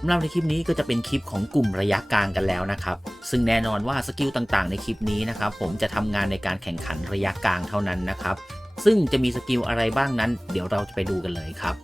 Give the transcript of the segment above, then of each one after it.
สำหรับในคลิปนี้ก็จะเป็นคลิปของกลุ่มระยะกลางกันแล้วนะครับ ซึ่งแน่นอนว่าสกิลต่างๆ ในคลิปนี้นะครับผมจะทำงานในการแข่งขันระยะกลางเท่านั้นนะครับ ซึ่งจะมีสกิลอะไรบ้างนั้น เดี๋ยวเราจะไปดูกันเลยครับ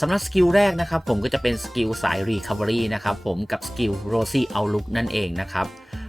สำหรับสกิลแรกนะครับผมก็จะเป็นสกิลสาย Recovery นะครับผมกับสกิล Rosy Outlook นั่นเองนะครับ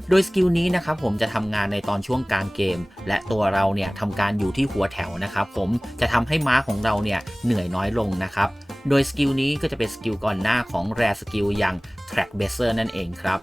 โดยสกิลนี้นะครับผมจะทำงานในตอนช่วงกลางเกม และตัวเราเนี่ยทำการอยู่ที่หัวแถวนะครับผมจะทำให้ม้าของเราเนี่ยเหนื่อยน้อยลงนะครับ โดยสกิลนี้ก็จะเป็นสกิลก่อนหน้าของ Rare Skill อย่าง Track b a s e r นั่นเองครับ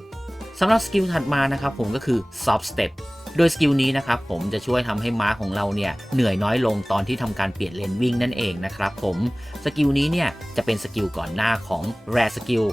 สำหรับสกิลถัดมานะครับผมก็คือ Soft Step โดยสกิลนี้นะครับผมจะช่วยทำให้ม้าของเราเนี่ยเหนื่อยน้อยลงตอนที่ทำการเปลี่ยนเลนวิ่งนั่นเองนะครับผมสกิลนี้เนี่ยจะเป็นสกิลก่อนหน้าของ Rare Skill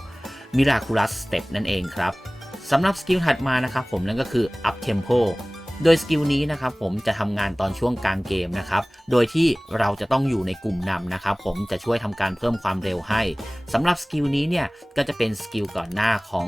Miraculous Step นั่นเองครับสำหรับสกิลถัดมานะครับผมนั่นก็คือ up tempo โดยสกิลนี้นะครับผมจะทำงานตอนช่วงกลางเกมนะครับ โดยที่เราจะต้องอยู่ในกลุ่มนำนะครับผมจะช่วยทำการเพิ่มความเร็วให้สำหรับสกิลนี้เนี่ยก็จะเป็นสกิลก่อนหน้าของ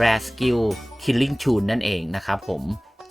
rare skill killing tune นั่นเองนะครับผม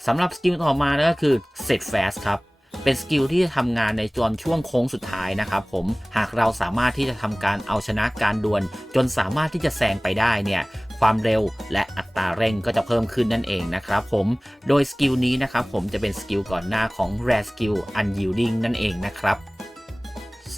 สำหรับสกิลต่อมานะก็คือ set fast ครับ เป็นสกิลที่จะทำงานในจอนช่วงโค้งสุดท้ายนะครับผมหากเราสามารถที่จะทำการเอาชนะการดวล จนสามารถที่จะแซงไปได้เนี่ยความเร็วและอัตราเร่งก็จะเพิ่มขึ้นนั่นเองนะครับผมโดยสกิลนี้นะครับผมจะเป็นสกิลก่อนหน้าของ rare skill unyielding นั่นเองนะครับ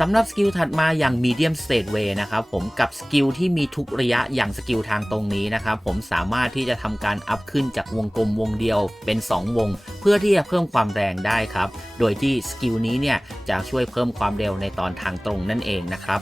สำหรับสกิลถัดมาอย่าง medium state way นะครับผมกับสกิลที่มีทุกระยะอย่างสกิลทางตรงนี้นะครับผมสามารถที่จะทำการอัพขึ้นจากวงกลมวงเดียวเป็น 2 วง เพื่อที่จะเพิ่มความแรงได้ครับ โดยที่สกิลนี้เนี่ยจะช่วยเพิ่มความเร็วในตอนทางตรงนั่นเองนะครับ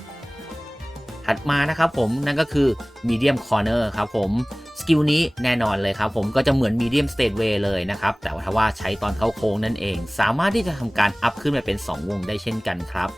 ถัดมานะครับผมนั่นก็คือ medium corner ครับผมสกิลนี้แน่นอนเลยครับผมก็จะเหมือน medium state way เลยนะครับ แต่ว่าถ้าว่าใช้ตอนเข้าโค้งนั่นเอง สามารถที่จะทำการอัพขึ้นไปเป็น 2 วงได้เช่นกันครับ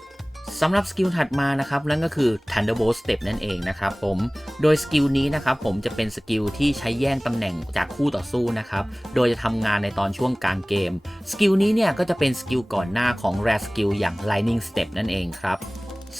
สำหรับสกิลถัดมานะครับนั่นก็คือ Thunderbolt Step นั่นเองนะครับผมโดยสกิลนี้นะครับผมจะเป็นสกิลที่ใช้แย่งตำแหน่งจากคู่ต่อสู้นะครับโดยจะทำงานในตอนช่วงกลางเกม สกิลนี้เนี่ยก็จะเป็นสกิลก่อนหน้าของ Rare Skill อย่าง Lightning Step นั่นเองครับ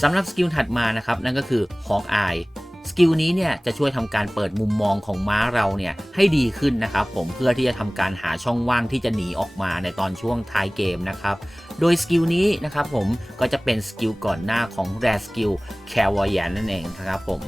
สำหรับสกิลถัดมานะครับนั่นก็คือ Hawk Eye สกิลนี้เนี่ยจะช่วยทำการเปิดมุมมองของม้าเราเนี่ยให้ดีขึ้นนะครับผมเพื่อที่จะทำการหาช่องว่างที่จะหนีออกมาในตอนช่วงท้ายเกมนะครับโดยสกิลนี้นะครับผมก็จะเป็นสกิลก่อนหน้าของแรสกิลแคลวอยันนั่นเองนะครับผม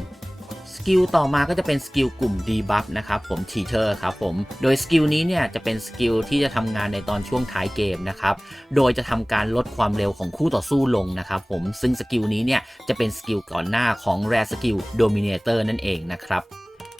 สกิลต่อมาก็จะเป็นสกิลกลุ่มดีบัฟนะครับผมทีเชอร์ครับผมโดยสกิลนี้เนี่ยจะเป็นสกิลที่จะทำงานในตอนช่วงท้ายเกมนะครับโดยจะทำการลดความเร็วของคู่ต่อสู้ลงนะครับผมซึ่งสกิลนี้เนี่ยจะเป็นสกิลก่อนหน้าของแรสกิลโดมิเนเตอร์นั่นเองนะครับ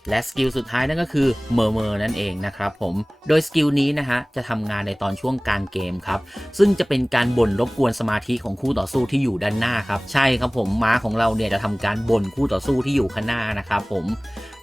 และสกิลสุดท้ายนั่นก็คือเมอร์เมอร์นั่นเองนะครับผม โดยสกิลนี้นะฮะจะทำงานในตอนช่วงกลางเกมครับ ซึ่งจะเป็นการบ่นรบกวนสมาธิของคู่ต่อสู้ที่อยู่ด้านหน้าครับ ใช่ครับผมม้าของเราเนี่ยจะทำการบ่นคู่ต่อสู้ที่อยู่ข้างหน้านะครับผม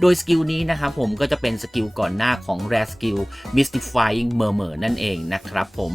โดยสกิลนี้นะครับผมก็จะเป็นสกิลก่อนหน้าของ Rare Skill Mystifying Murmur นั่นเองนะครับผม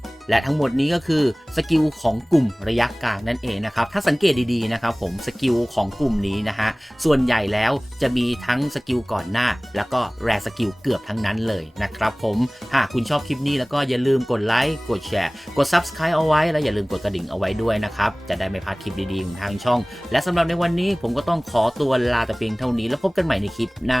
และทั้งหมดนี้ก็คือสกิลของกลุ่มระยะกลางนั่นเองนะครับถ้าสังเกตดีๆนะครับผมสกิลของกลุ่มนี้นะฮะส่วนใหญ่แล้วจะมีทั้งสกิลก่อนหน้า แล้วก็แรสกิลเกือบทั้งนั้นเลยนะครับผมหากคุณชอบคลิปนี้แล้วก็อย่าลืมกดไลค์กดแชร์กด Subscribe เอาไว้ แล้วอย่าลืมกดกระดิ่งเอาไว้ด้วยนะครับจะได้ไม่พลาดคลิปดีๆของทางช่อง และสำหรับในวันนี้ผมก็ต้องขอตัวลาแต่เพียงเท่านี้ แล้วพบกันใหม่ในคลิปหน้า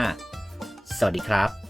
สวัสดีครับ